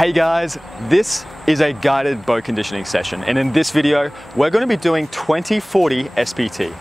Hey guys, this is a guided bow conditioning session and in this video we're going to be doing 2040 SPT.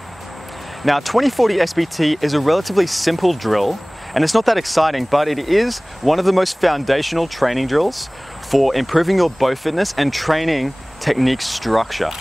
Now 2040 SPT is a relatively simple drill and it's not that exciting but it is one of the most foundational training drills for improving your bow fitness and training technique structure.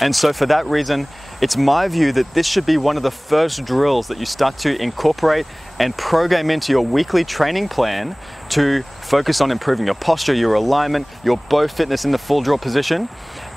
And so for that reason it's my view that this should be one of the first drills that you start to incorporate and program into your weekly training plan to focus on improving your posture, your alignment, your bow fitness in the full draw position.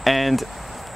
And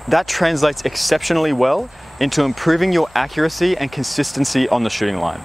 that translates exceptionally well into improving your accuracy and consistency on the shooting line.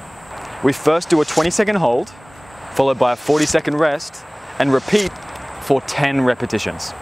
We first do a 20 second hold, followed by a 40 second rest, and repeat for 10 repetitions.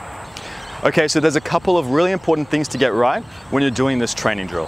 Okay, so there's a couple of really important things to get right when you're doing this training drill.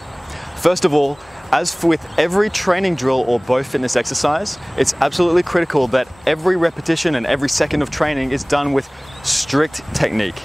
First of all, as with every training drill or bow fitness exercise, it's absolutely critical that every repetition and every second of training is done with strict technique.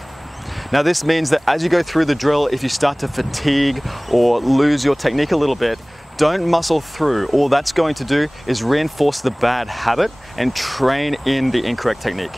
Now this means that as you go through the drill, if you start to fatigue or lose your technique a little bit, don't muscle through. All that's going to do is reinforce the bad habit and train in the incorrect technique.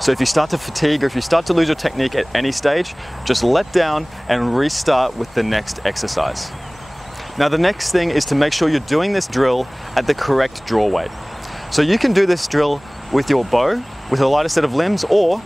So if you start to fatigue or if you start to lose your technique at any stage, just let down and restart with the next exercise. Now the next thing is to make sure you're doing this drill at the correct draw weight. So you can do this drill with your bow, with a lighter set of limbs, or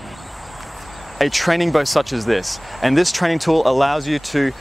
a training bow such as this. And this training tool allows you to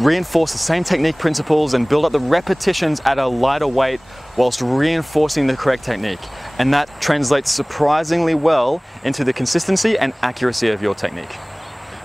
reinforce the same technique principles and build up the repetitions at a lighter weight whilst reinforcing the correct technique. And that translates surprisingly well into the consistency and accuracy of your technique.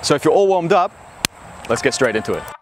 So if you're all warmed up, let's get straight into it.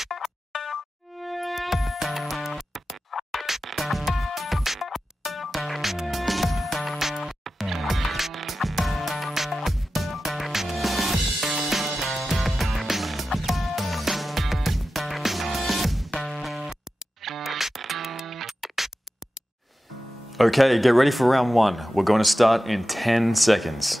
Okay, get ready for round one. We're going to start in 10 seconds.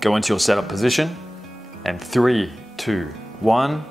Go into your setup position and three, two, one,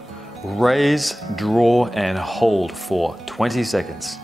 raise, draw, and hold for 20 seconds.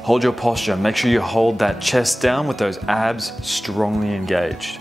Hold your posture. Make sure you hold that chest down with those abs strongly engaged.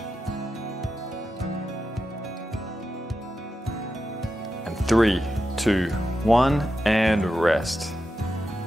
And three, two, one, and rest.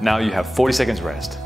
Now you have 40 seconds rest.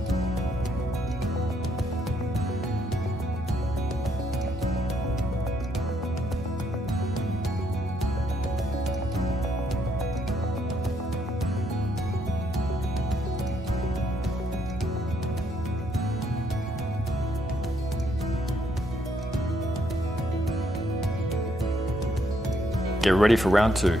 Get ready for round two.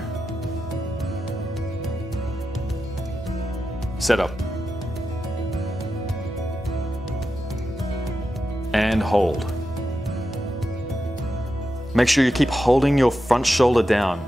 Set up. And hold. Make sure you keep holding your front shoulder down.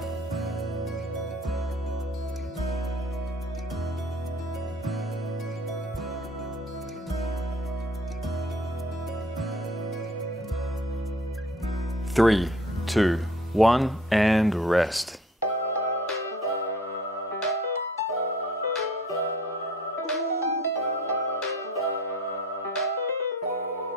Three, two, one, and rest.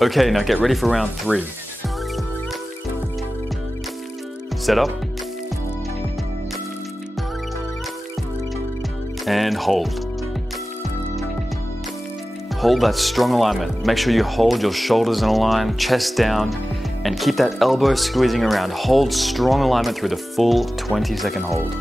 Okay, now get ready for round three. Set up. And hold. Hold that strong alignment. Make sure you hold your shoulders in a line, chest down, and keep that elbow squeezing around. Hold strong alignment through the full 20 second hold.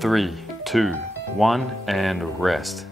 Three, two, one, and rest.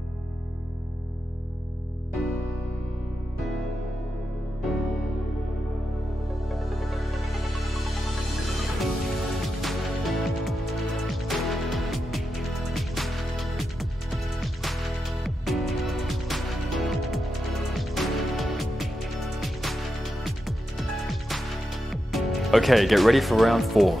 Okay, get ready for round four.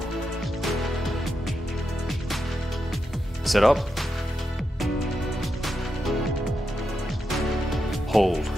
Set up. Hold.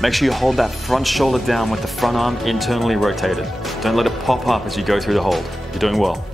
Make sure you hold that front shoulder down with the front arm internally rotated. Don't let it pop up as you go through the hold. You're doing well.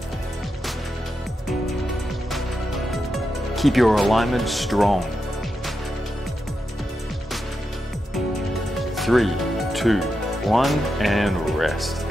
Keep your alignment strong. Three, two, one, and rest.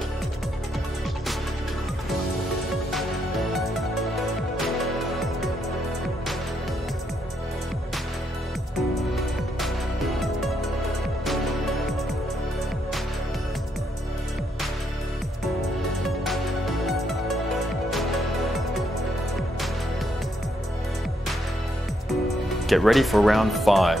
Get ready for round five.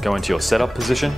Go into your setup position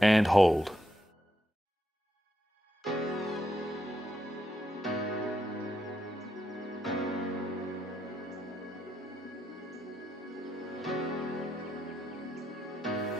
and hold.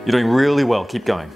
You're doing really well, keep going.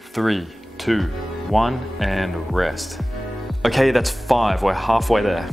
Three, two, one, and rest. Okay, that's five, we're halfway there.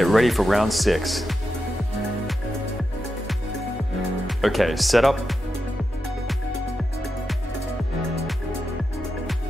Get ready for round six. Okay, set up.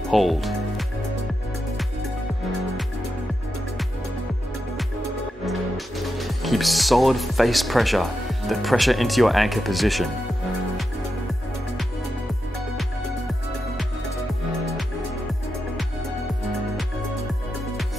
Hold. Keep solid face pressure, the pressure into your anchor position.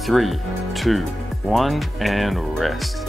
Three, two, one, and rest.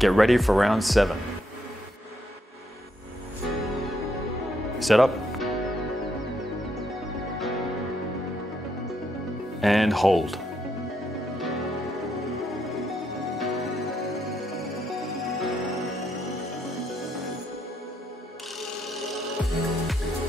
Get ready for round seven. Set up. And hold.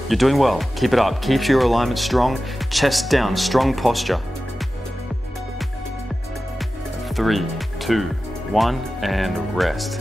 You're doing well. Keep it up. Keep your alignment strong. Chest down. Strong posture. Three, two, one, and rest.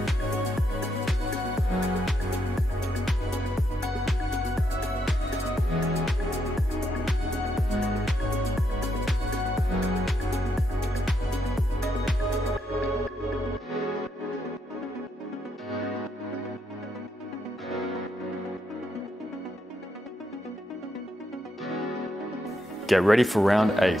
Get ready for round eight.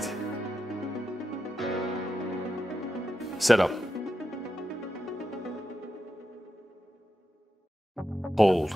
Set up. Hold.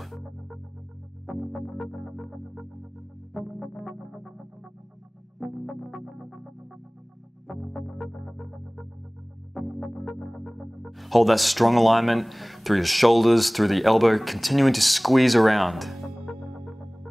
Hold that strong alignment through your shoulders, through the elbow, continuing to squeeze around.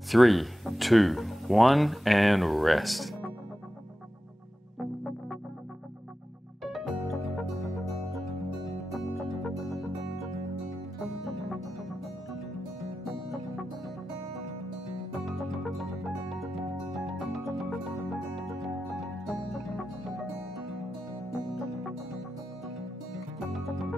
Three, two, one, and rest.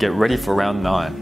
Get ready for round nine.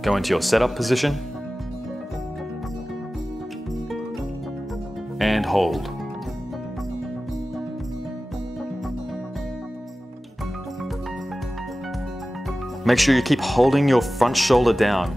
Go into your setup position and hold. Make sure you keep holding your front shoulder down.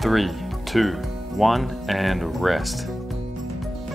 Three, two, one, and rest.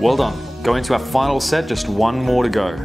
Well done. Going to our final set, just one more to go.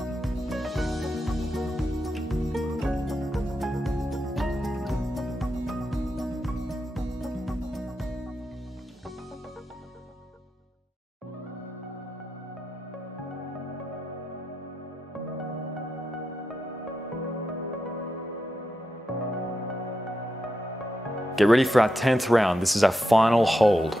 Get ready for our 10th round. This is our final hold.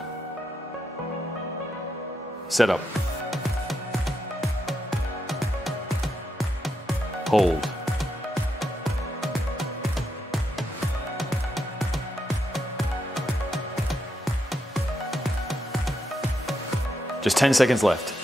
Set up. Hold. Just 10 seconds left.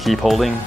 Keep holding.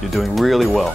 You're doing really well.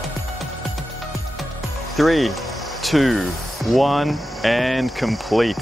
Three, two, one, and complete.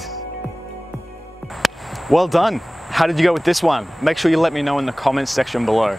Well done. How did you go with this one? Make sure you let me know in the comments section below.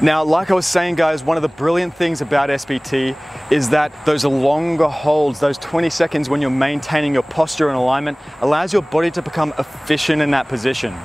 Now, like I was saying, guys, one of the brilliant things about SPT is that those longer holds, those 20 seconds when you're maintaining your posture and alignment, allows your body to become efficient in that position.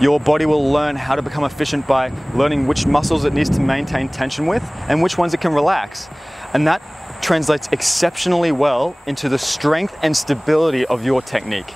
Your body will learn how to become efficient by learning which muscles it needs to maintain tension with and which ones it can relax. And that translates exceptionally well into the strength and stability of your technique.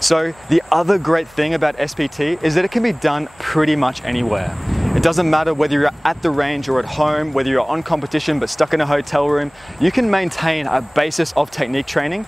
So the other great thing about SPT is that it can be done pretty much anywhere. It doesn't matter whether you're at the range or at home, whether you're on competition but stuck in a hotel room, you can maintain a basis of technique training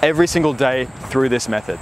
every single day through this method.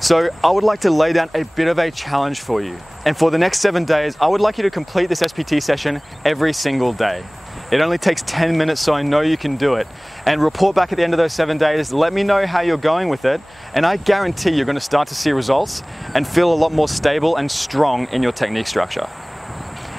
So I would like to lay down a bit of a challenge for you. And for the next seven days, I would like you to complete this SPT session every single day. It only takes 10 minutes, so I know you can do it. And report back at the end of those seven days. Let me know how you're going with it. And I guarantee you're going to start to see results and feel a lot more stable and strong in your technique structure.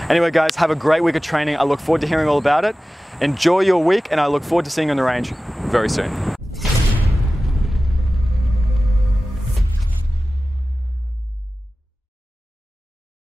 Anyway, guys, have a great week of training. I look forward to hearing all about it. Enjoy your week, and I look forward to seeing you on the range very soon.